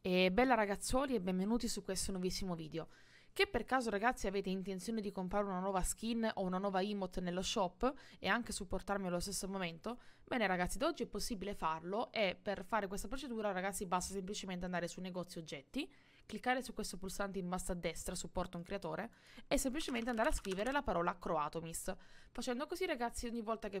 E bella ragazzuoli e benvenuti su questo nuovissimo video. Che per caso ragazzi avete intenzione di comprare una nuova skin o una nuova emote nello shop e anche supportarmi allo stesso momento? Bene ragazzi, da oggi è possibile farlo e per fare questa procedura ragazzi basta semplicemente andare su negozi oggetti, cliccare su questo pulsante in basso a destra, supporta un creatore, e semplicemente andare a scrivere la parola Croatomis. Facendo così ragazzi ogni volta che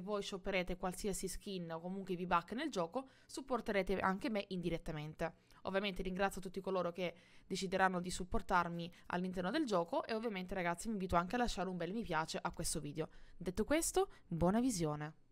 voi shopperete qualsiasi skin o comunque V-Buck nel gioco, supporterete anche me indirettamente. Ovviamente ringrazio tutti coloro che decideranno di supportarmi all'interno del gioco e ovviamente ragazzi vi invito anche a lasciare un bel mi piace a questo video. Detto questo, buona visione!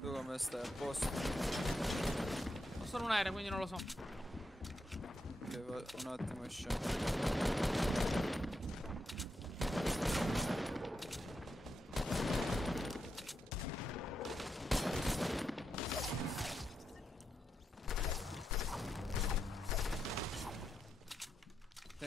Tu come stai? A posto? Ho solo un aereo quindi non lo so. Un attimo e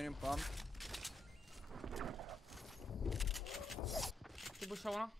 un pump. Ti buscia uno?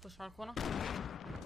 Buscia qualcuno?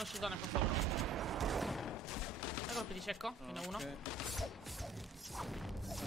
Lo scidone qua sopra. Dai colpi di cecco, fino a uno.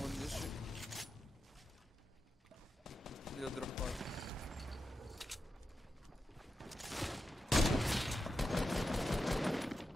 11. Li ho droppati.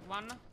One.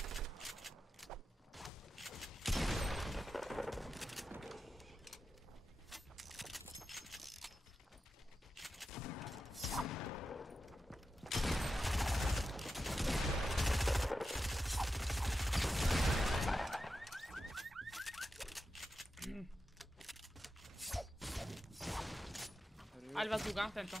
il bazooka, attento.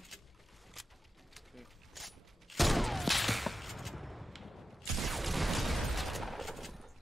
Sì.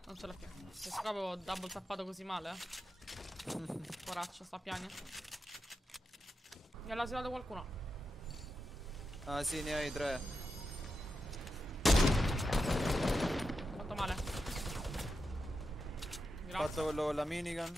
Non ce l'ha più. Questo qua avevo double tappato così male. Eh. Poraccio, sta piagne. Mi ha laserato qualcuno. Ah sì, ne hai tre. Fatto male. Grazie. Fatto quello con la minigun.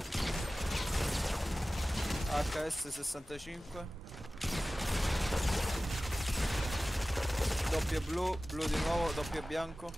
HS65 Doppio blu, blu di nuovo, doppio bianco.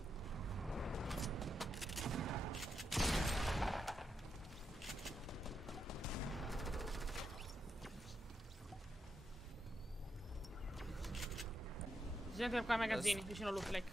Gente qua ai magazzini, vicino all'Oop Lake.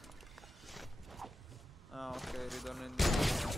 Ah ok, ritorno indietro.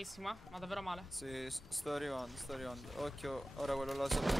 Malissimo, eh. Ma davvero male. Sì, sto arrivando, sto arrivando. Occhio, ora quello là sopra.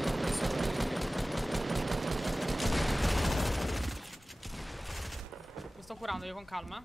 Mi sto curando io con calma, eh.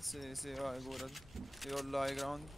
Sì, sì, vai, curati. Io ho l'high ground.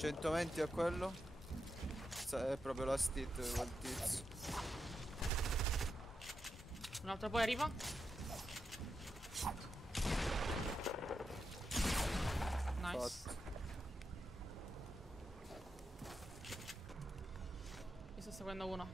...120 a quello... È proprio la stit quel tizio. Un altro poi arriva. Nice. Fatto. Mi sto seguendo uno.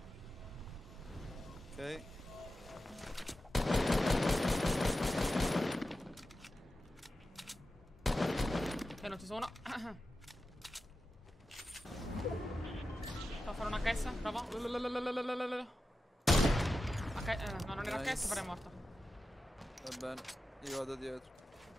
Ok. Ok, non ci sono. A fare una HS, prova. Ok, eh, no, non era Nice. HS, però è morto. Va bene. Io vado dietro.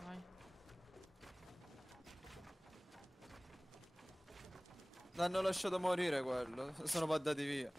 Vai. L'hanno lasciato morire quello. Sono paddati via.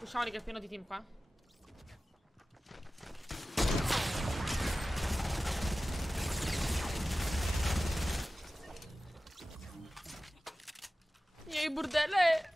Usciamoli che è pieno di team qua. eh. Miei burdelle.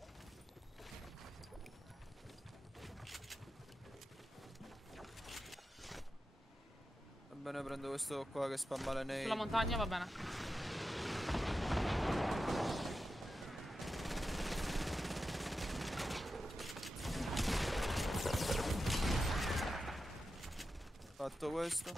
Bene, prendo questo qua che spamma le nail. Sulla montagna va bene. Fatto questo.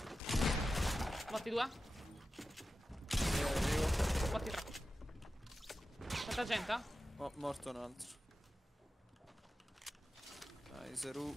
Batti due. Batti tre. Quanta gente? eh? Oh, morto un altro. Nice, Ru.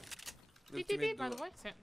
Ti ti ti, ma vuoi? Sì.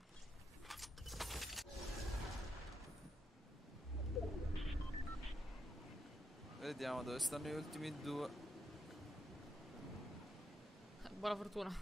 Vediamo dove stanno gli ultimi due. Buona fortuna.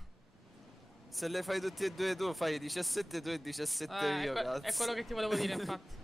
Se le fai tutti e due tu, fai 17 tu e 17 Eh, io, è, cazzo. è quello che ti volevo dire, infatti.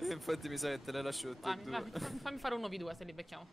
Infatti mi sa che te le lascio tutte Fammi, fammi, fammi- fare un 1v2 se li becchiamo.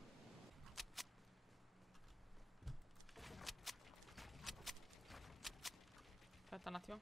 Aspetta un attimo.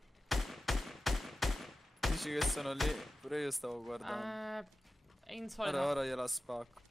Dici che sono lì, pure io stavo guardando. Eh, è insolita. ora, ora gliela spacco.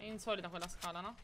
È insolita quella scala, no?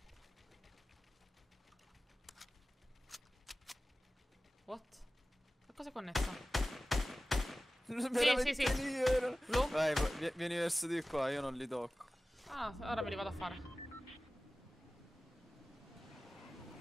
What? Che cosa è connessa? Sì, sì. io. Blu? Vai, va- vi- vieni verso di qua, io non li tocco. Ah, ora me li vado a fare.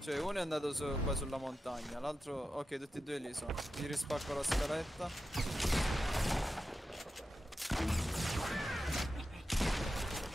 Cioè, uno è andato su- qua sulla montagna, l'altro. Ok, tutti e due lì sono. Gli rispacco la scaletta.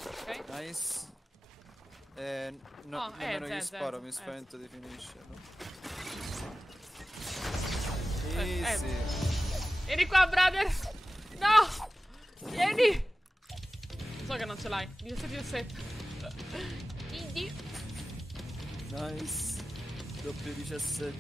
Ok? Nice. E no, Ah, eh, nemmeno gli Z, Z, sparo, mi eh. spavento di finiscerlo. Eh, eh. Easy. Vieni qua, brother! No! Vieni! So che non ce l'hai. 17 17. Indi. Nice. Doppio 17.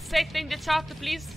7 in the chat, please.